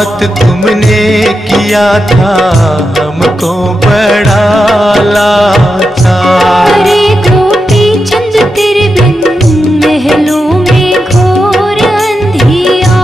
मात तुमने किया था हमको बड़ा लाचार अरे गोपी चंद तेरे बिन महलों में घोर अंधिया।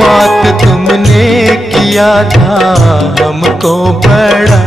मात तुमने किया था हमको बड़ा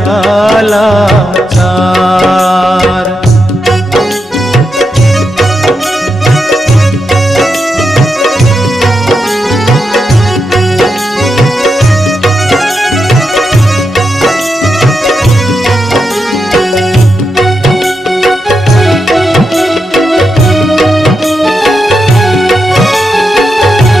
लाचार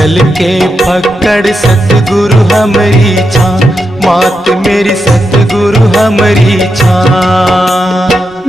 जंगल के पकड़ सतगुरु हमारी छा मात मेरी सतगुरु हमारी छा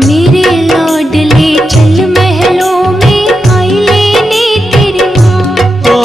मेरे लाडले चल महलों में आई लेने तेरी ओ,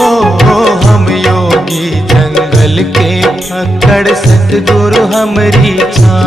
ओ हम योगी जंगल के पकड़ सतगुरु हमारी छा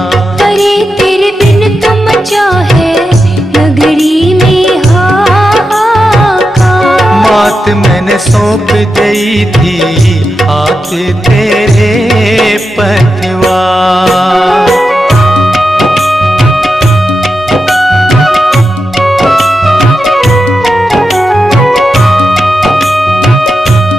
अरे तेरे बिन तो मचा है नगरी मात मैंने सौंप गई थी हाथ तेरे पतवा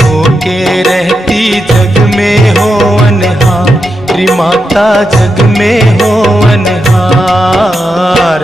हो के रहती जग में हो अनहार माता जग में हो अनहार।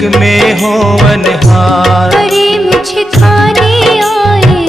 जग में हो अनहार अरे मुझे खाने आए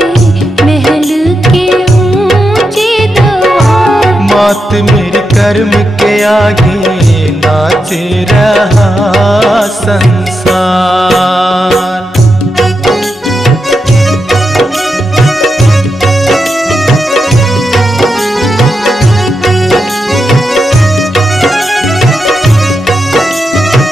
महल के ऊँचे द्वार। मात मेरे कर्म के आगे नाच रहा संसार।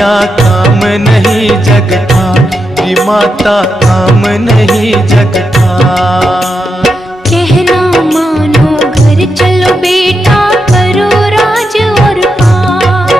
तपणिया काम नहीं जगठा माता काम नहीं जगता। कहना मानो घर चलो बेटा करो राज और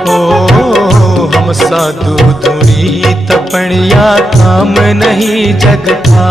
ओ हम साधु धुनी तपणिया काम नहीं जगता।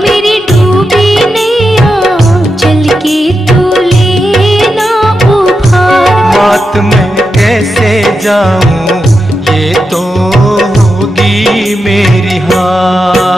मेरी डूबी नैया चल के तू लेना बात मैं कैसे जाऊँ? ये तो होगी मेरी हार।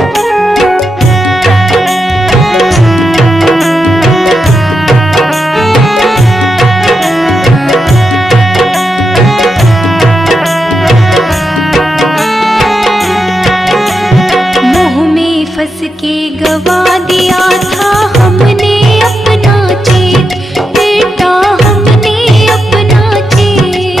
हंस के गवा दिया था हमने अपना चेत, बेटा हमने अपना चेत।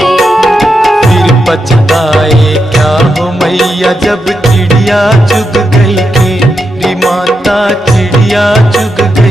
फिर पछताए क्या हो मैया जब चिड़िया चुग गई के माता चिड़िया चुग गई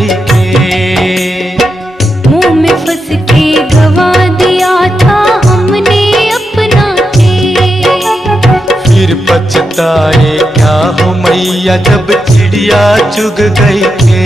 क्या जब चिड़िया चुग गई थे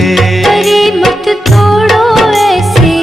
अरे मत तोड़ो ऐसे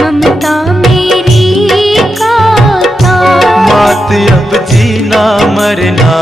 ममता मेरी का मात अब जीना मरना